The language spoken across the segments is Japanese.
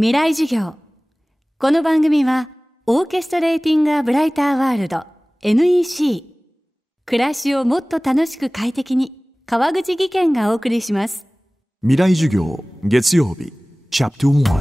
未来授業。この番組はオーケストレーティング・ア・ブライター・ワールド NEC 暮らしをもっと楽しく快適に川口義賢がお送りします。未来授業月曜日チャプト1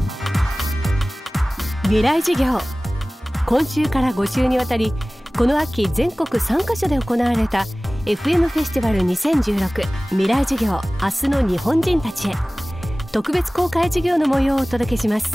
未来授業。今週から5週にわたりこの秋全国3カ所で行われた FM フェスティバル2016未来授業明日の日本人たちへ特別公開授業の模様をお届けします。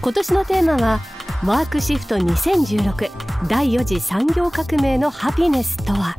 今年のテーマはワークシフト2016第4次産業革命のハピネスとは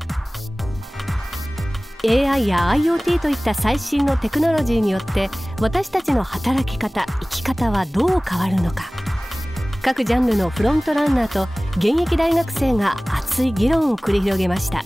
？AI や IoT といった最新のテクノロジーによって私たちの働き方生き方はどう変わるのか？各ジャンルのフロントランナーと現役大学生が熱い議論を繰り広げました。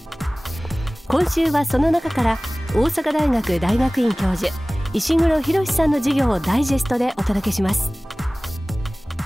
今週はその中から大阪大学大学院教授石黒博さんの授業をダイジェストでお届けします。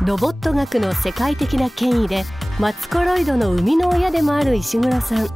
ロボット学の世界的な権威でマツコロイドの生みの親でもある石黒さん。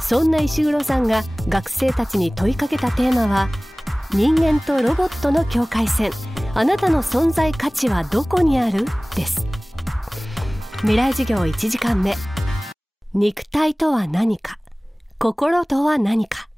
そんな石黒さんが学生たちに問いかけたテーマは人間とロボットの境界線。あなたの存在価値はどこにある？です。未来授業1時間目。肉体とは何か？心とは何か？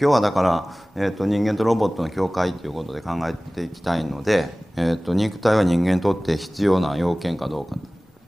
今日はだから、えー、と人間とロボットの境界ということで考えていきたいので、えー、と肉体は人間にとって必要な要件かどうか。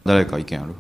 誰か意見ある？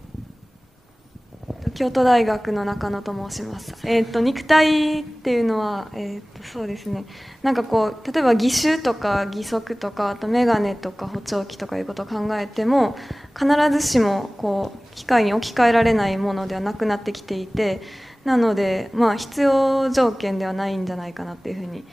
京都大学の中野と申します。えっ、と肉体っていうのはえっ、とそうですね。なんかこう例えば義手とか義足とかあとメガネとか補聴器とかいうことを考えても必ずしもこう機械に置き換えられないものではなくなってきていて、なのでまあ必要条件ではないんじゃないかなっていうふうに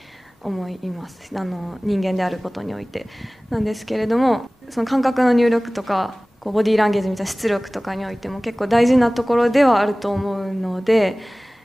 思います。あの人間であることにおいてなんですけれども、その感覚の入力とかこうボディーランゲージみたいな出力とかにおいても結構大事なところではあると思うので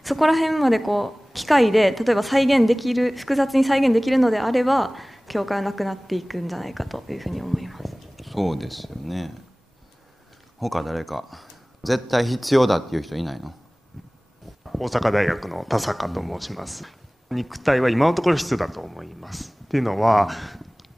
そこら辺までこう機械で例えば再現できる複雑に再現できるのであれば境界はなくなっていくんじゃないかというふうに思います。そうですよね。他誰か絶対必要だっていう人いないの？大阪大学の田坂と申します。肉体は今のところ必要だと思います。っていうのは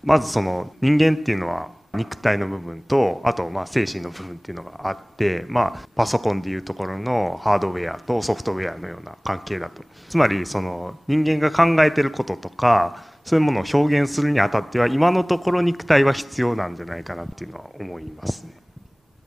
まずその人間っていうのは肉体の部分とあとまあ精神の部分っていうのがあって、まあ、パソコンでいうところのハードウェアとソフトウェアのような関係だと。つまりその人間が考えてることとかそういうものを表現するにあたっては今のところ肉体は必要なんじゃないかなっていうのは思いますね。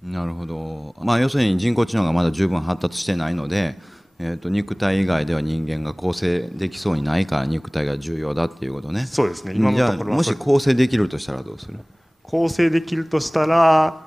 なるほど、まあ、要するに人工知能がまだ十分発達してないので、えー、と肉体以外では人間が構成できそうにないから肉体が重要だっていうことね。そうですね。今のところもし構成できるとしたらどうする？構成できるとしたら、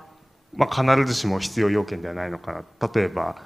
まあ、必ずしも必要要件ではないのかな。例えば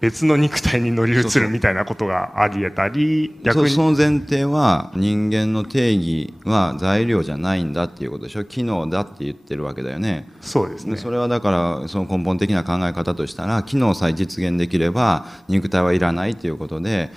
別の肉体に乗り移るみたいなことがありえたり逆に。そその前提は人間の定義は材料じゃないんだっていうことでしょ。機能だって言ってるわけだよね。そうですね。それはだからその根本的な考え方としたら機能さえ実現できれば肉体はいらないということで、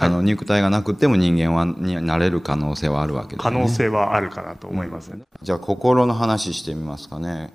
あの肉体がなくても人間はになれる可能性はあるわけだ可よね能性はあるかなと思いますね、じゃあ心の話してみますかね。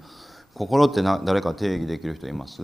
心ってな誰か定義できる人います？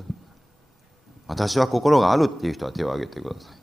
私は心があるっていう人は手を挙げてください。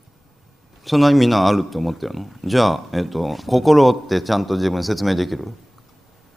そんなにみんなあるって思ってるの？じゃあ、えっと心ってちゃんと自分説明できる？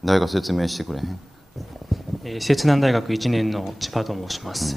誰か説明してくれへん？えー摂南大学1年の千葉と申します、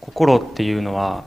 心っていうのは、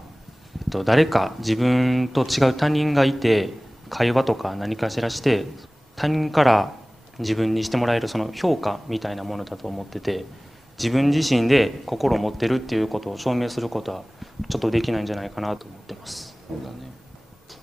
と、誰か自分と違う他人がいて会話とか何かしらして他人から自分にしてもらえるその評価みたいなものだと思ってて自分自身で心を持ってるっていうことを証明することはちょっとできないんじゃないかなと思ってます。そうだね。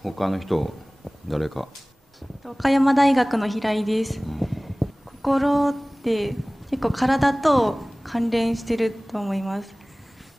他の人誰か？岡山大学の平井です、心って結構体と関連してると思います。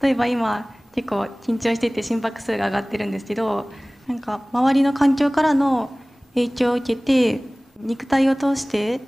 例えば今結構緊張してて心拍数が上がってるんですけどなんか周りの環境からの影響を受けて肉体を通して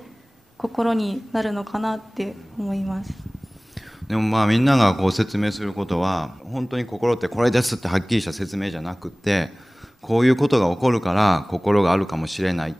心になるのかなって思いますでもまあみんながこう説明することは本当に心ってこれですってはっきりした説明じゃなくてこういうことが起こるから心があるかもしれないっ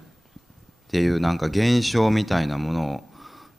ていうなんか現象みたいなものを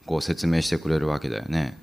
こう説明してくれるわけだよね。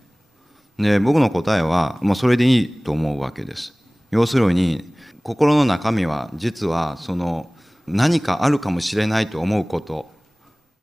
で僕の答えはもうそれでいいと思うわけです。要するに心の中身は実はその何かあるかもしれないと思うこと。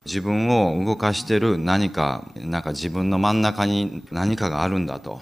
自分を動かしてる何かなんか自分の真ん中に何かがあるんだと。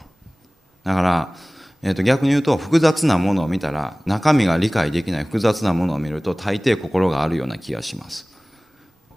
だから、えー、と逆に言うと複雑なものを見たら中身が理解できない複雑なものを見ると大抵心があるような気がします。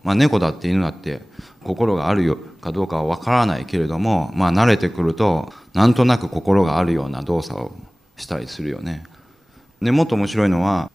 まあ、猫だって犬だって心があるよかどうかはわからないけれども、まあ、慣れてくるとなんとなく心があるような動作をしたりするよね。でもっと面白いのは、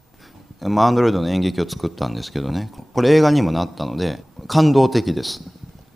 アンドロイドの演劇を作ったんですけどね。これ映画にもなったので感動的です。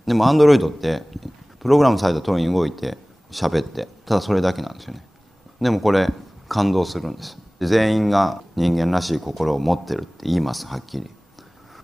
でもアンドロイドってプログラムされた通りに動いて喋ってただそれだけなんですよね。でもこれ感動するんです。全員が人間らしい心を持ってるって言いますはっきり。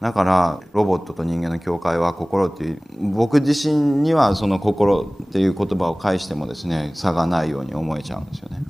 だからロボットと人間の境界は心っていう僕自身にはその心っていう言葉を返してもですね差がないように思えちゃうんですよね。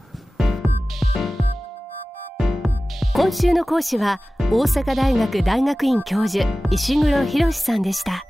今週の講師は大阪大学大学院教授石黒博さんでした。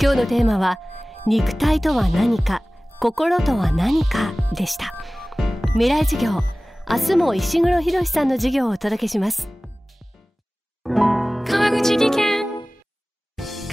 今日のテーマは肉体とは何か心とは何かでした。未来授業明日も石黒博さんの授業をお届けします。